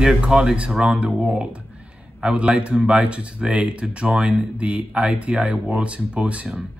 Dear colleagues around the world, I would like to invite you today to join the ITI World Symposium,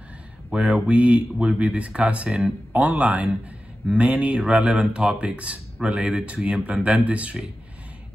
where we will be discussing online many relevant topics related to implant dentistry.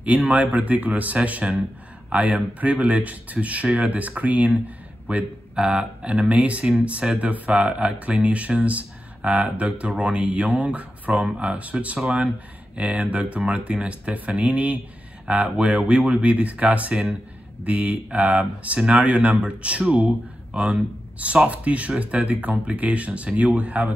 In my particular session, I am privileged to share the screen with uh, an amazing set of uh, uh, clinicians, uh, Dr. Ronnie Jung from uh, Switzerland and Dr. Martina Stefanini, uh, where we will be discussing the um, scenario number two on soft tissue aesthetic complications and you will have a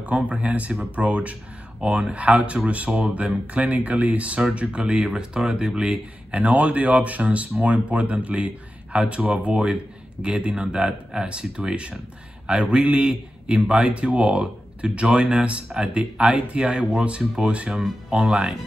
comprehensive approach on how to resolve them clinically, surgically, restoratively, and all the options, more importantly, how to avoid getting on that uh, situation. I really invite you all to join us at the ITI World Symposium online.